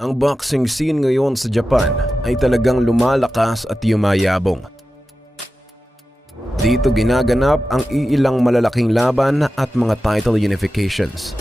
Ang boxing scene ngayon sa Japan ay talagang lumalakas at yumayabong. Dito ginaganap ang iilang malalaking laban at mga title unifications.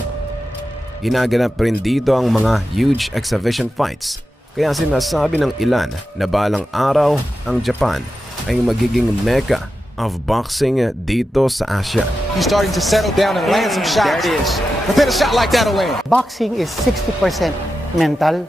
Ginaganap rin dito ang mga huge exhibition fights kaya sinasabi ng ilan na balang araw ang Japan ay magiging mecca of boxing dito sa Asia. He's starting to settle down and land some shots. There it is. But then a shot like that'll land. Boxing is 60% mental,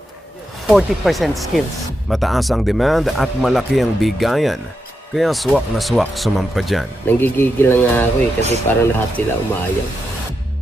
40% skills. Mataas ang demand at malaki ang bigayan. Kaya swak na swak sumampa dyan. Nanggigigil na nga ako eh kasi parang lahat sila umayaw.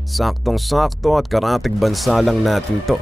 Saktong-sakto at karatig bansa lang natin to.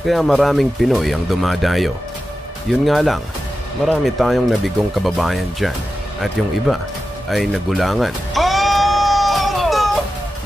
Kaya maraming Pinoy ang dumadayo. Yun nga lang, marami tayong nabigong kababayan dyan. At yung iba ay nagulangan.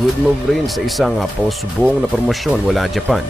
Good move rin sa isang pausubong na promosyon wala Japan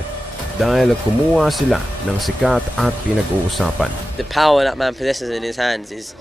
dahil kumuha sila ng sikat at pinag-uusapan. The power that man possesses in his hands is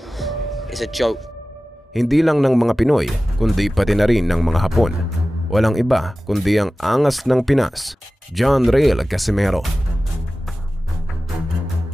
is a joke. Hindi lang ng mga Pinoy, kundi pati na rin ng mga Hapon. Walang iba kundi ang angas ng Pinas, John Rail Casimero.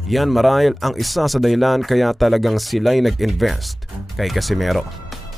Yan marahil ang isa sa dahilan kaya talagang sila'y nag-invest kay Casimero.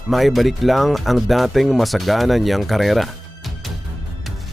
Maibalik lang ang dating masagana niyang karera.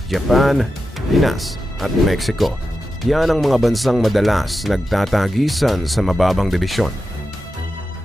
Japan, Pinas at Mexico. Yan ang mga bansang madalas nagtatagisan sa mababang dibisyon.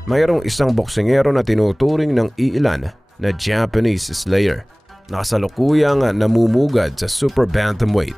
Mayroong isang boksingero na tinuturing ng iilan na Japanese Slayer na kasalukuyang namumugad sa Super Bantamweight.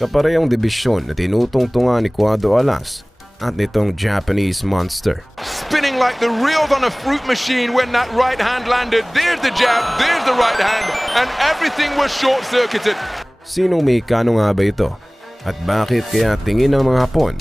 Kaparehong dibisyon na tinutungtungan ni Cuado Alas at nitong Japanese Monster. Spinning like the reels on a fruit machine when that right hand landed. There's the jab, there's the right hand, and everything was short-circuited. Sinong Mexicano nga ba ito? At bakit kaya tingin ng mga Hapon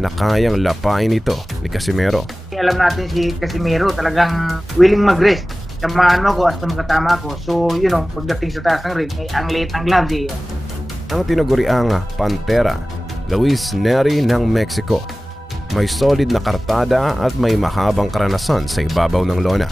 na kayang lapain ito ni Casimero? Alam natin si Casimero talagang willing mag-rest. Tamaan mo ako hasta makatama ako. So, you know, pagdating sa taas ng ring, eh, ang late ang gloves eh. Ang tinaguriang Pantera, Luis Neri ng Mexico. May solid na kartada at may mahabang karanasan sa ibabaw ng lona.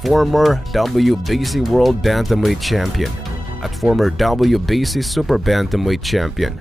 Former WBC World Bantamweight Champion at former WBC Super Bantamweight Champion.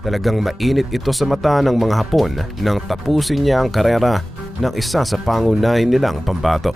Talagang mainit ito sa mata ng mga Hapon nang tapusin niya ang karera ng isa sa pangunahin nilang pambato.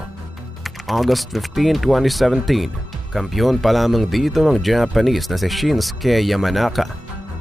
August 15, 2017, kampiyon pa lamang dito ang Japanese na si Shinsuke Yamanaka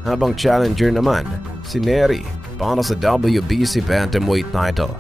habang challenger naman si Neri para sa WBC Bantamweight title.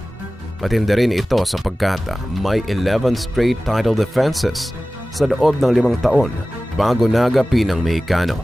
Matindi rin ito sapagkat may 11 straight title defenses sa loob ng limang taon bago nagapi ng Mexicano.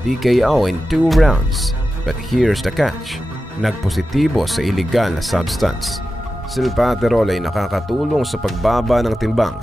DKO in 2 rounds but here's the catch. Nagpositibo sa illegal na substance. Silpaterol ay nakakatulong sa pagbaba ng timbang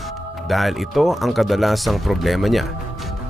dahil ito ang kadalasang problema niya.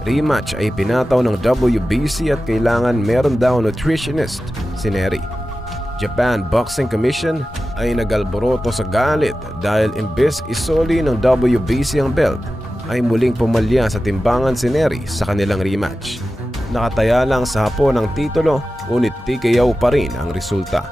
Rematch ay pinataw ng WBC at kailangan meron daw nutritionist si Neri. Japan Boxing Commission ay nagalboroto sa galit dahil imbes isoli ng WBC ang belt ay muling pumalya sa timbangan si Neri sa kanilang rematch. Nakataya lang sa hapon ang titulo ngunit TKO pa rin ang resulta.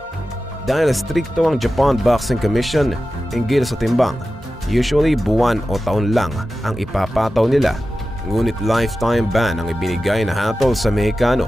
Dahil strikto ang Japan Boxing Commission hinggil sa timbang, usually buwan o taon lang ang ipapataw nila ngunit lifetime ban ang ibinigay na hatol sa Mexicano.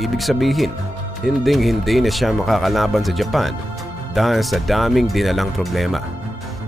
Ibig sabihin, hinding hindi na siya makakalaban sa Japan dahil sa daming dinalang problema.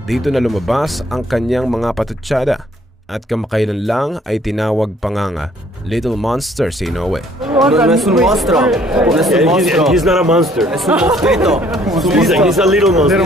Dito na lumabas ang kanyang mga patutsada at kamakailan lang ay tinawag pa nga nga Little Monster si Inoue. No es un monstruo. No es un monstruo. He's not a monster. Es un monstruito. He's a, he's a little monster.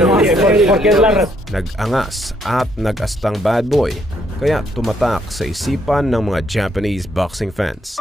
Nag-angas at nag-astang bad boy kaya tumatak sa isipan ng mga Japanese boxing fans.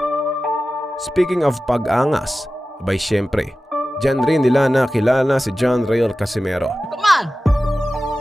Speaking of pag-angas, abay syempre, dyan rin nila nakilala si John Rail Casimero. Come on!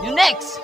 You next!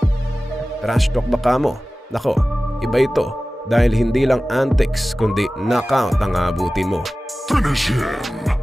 Trash talk ba ka mo? Nako, iba ito dahil hindi lang antics kundi knockout ang aabutin mo. Finish him!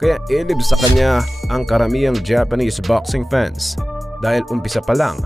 Kaya ilib sa kanya ang karamihang Japanese boxing fans dahil umpisa pa lang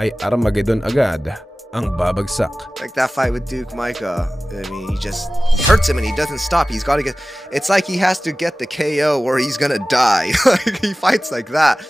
ay Armageddon agad ang babagsak. Like that fight with Duke Micah, I mean, he just hurts him and he doesn't stop. He's got to get. It's like he has to get the KO or he's gonna die. like he fights like that.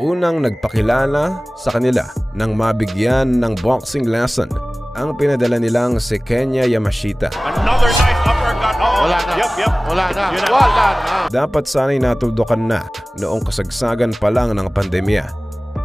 Unang nagpakilala sa kanila nang mabigyan ng boxing lesson ang pinadala nilang si Kenya Yamashita. Another nice uppercut. Oh, Wala na. Yep, yep. Wala na. Wala na. Dapat sana'y natuldukan na noong kasagsagan pa lang ng pandemya.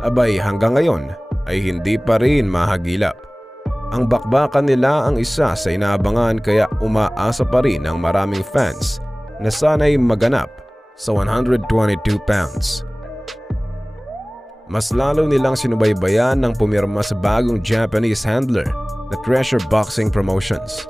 Abay hanggang ngayon ay hindi pa rin mahagilap. Ang bakbakan nila ang isa sa inaabangan kaya umaasa pa rin ang maraming fans na sana'y maganap sa 122 pounds. Mas lalo nilang sinubaybayan ng pumirma sa bagong Japanese handler na Treasure Boxing Promotions.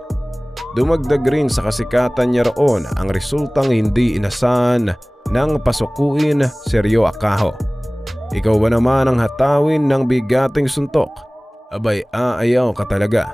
Dumagdag rin sa kasikatan niya roon ang resultang hindi inasahan ng pasukuin Seryo Akaho. Ikaw ba naman ang hatawin ng bigating suntok? Abay aayaw ka talaga.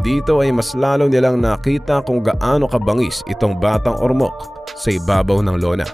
Dito ay mas lalo nilang nakita kung gaano kabangis itong batang ormok sa ibabaw ng lona.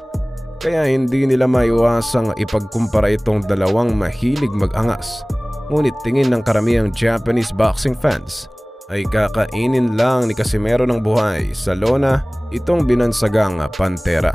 Kaya hindi nila maiwasang ipagkumpara itong dalawang mahilig mag-angas. Ngunit tingin ng karamihang Japanese boxing fans ay kakainin lang ni Casimero ng buhay sa lona itong binansagang Pantera.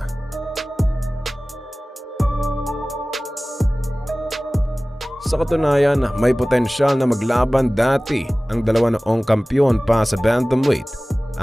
Sa katunayan, may potensyal na maglaban dati ang dalawa noong kampyon pa sa bantamweight,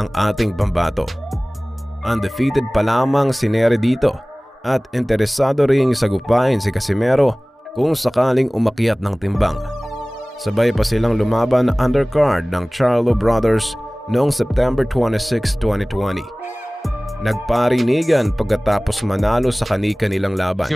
ang ating pambato. Undefeated pa lamang si Neri dito at interesado ring sagupain si Casimero kung sakaling umakyat ng timbang. Sabay pa silang lumaban na undercard ng Charlo Brothers noong September 26, 2020. Nagparinigan pagkatapos manalo sa kanika nilang laban.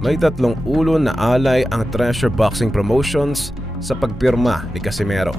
May tatlong ulo na alay ang Treasure Boxing Promotions sa pagpirma ni Casimero.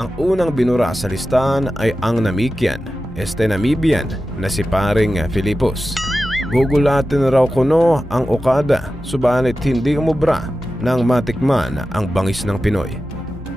Ang unang binura sa listahan ay ang Namikian, este Namibian na si paring Filipos. Gugulatin raw kuno ang Okada subalit hindi umubra nang matikman ang bangis ng Pinoy.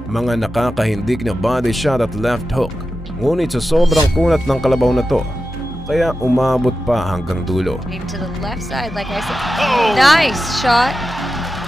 Mga nakakahindik na body shot at left hook ngunit sa sobrang kunat ng kalabaw na to kaya umabot pa hanggang dulo. Aim to the left side, like I said. Nice shot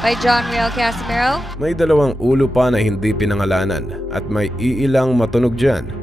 by John Real Casimiro. May dalawang ulo pa na hindi pinangalanan at may iilang matunog dyan.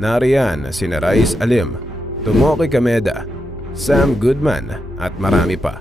Nariyan si Narais Alim, Tomoki Kameda, Sam Goodman at marami pa.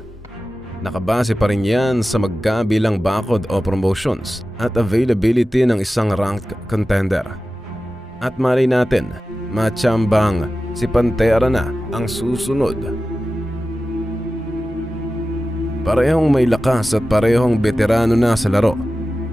Nakabase pa rin yan sa magkabilang bakod o promotions at availability ng isang ranked contender. At mali natin, machambang si Pantera na ang susunod. Parehong may lakas at parehong veterano na sa laro.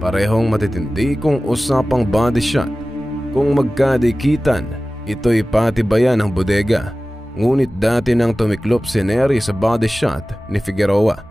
Parehong matitindi kung usapang body shot. Kung magkadikitan, ito'y patibayan ng bodega. Ngunit dati nang tumiklop si Neri sa body shot ni Figueroa.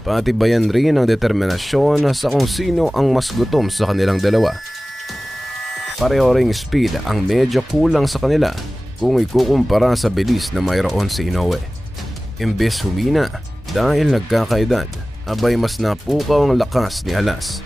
Patibayan rin ang determinasyon sa kung sino ang mas gutom sa kanilang dalawa. Pareho ring speed ang medyo kulang sa kanila kung ikukumpara sa bilis na mayroon si Inoue. Imbes humina dahil nagkakaedad, abay mas napukaw ang lakas ni Alas.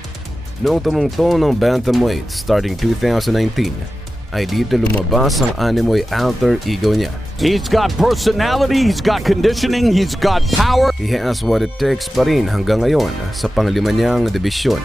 Noong tumungtong ng Bantamweight starting 2019, ay dito lumabas ang animoy alter ego niya. He's got personality, he's got conditioning, he's got power. He has what it takes pa rin hanggang ngayon sa panglima niyang debisyon.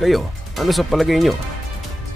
Kayo, ano sa palagay niyo?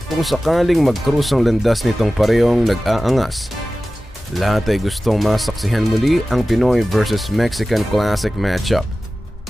Kung sakaling mag-cruise ang landas nitong parehong nag-aangas, lahat ay gustong masaksihan muli ang Pinoy versus Mexican Classic matchup.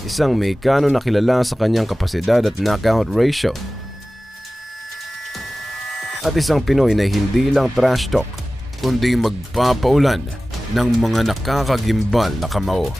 Isang Mexicano na kilala sa kanyang kapasidad at knockout ratio. At isang Pinoy na hindi lang trash talk, kundi magpapaulan ng mga nakakagimbal na kamao.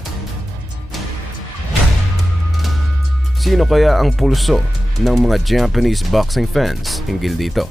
Sino kaya ang pulso ng mga Japanese boxing fans hinggil dito?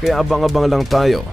Kaya abang-abang lang tayo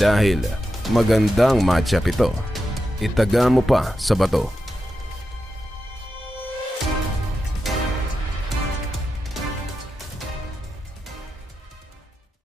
dahil magandang matchup ito. Itaga mo pa sa bato.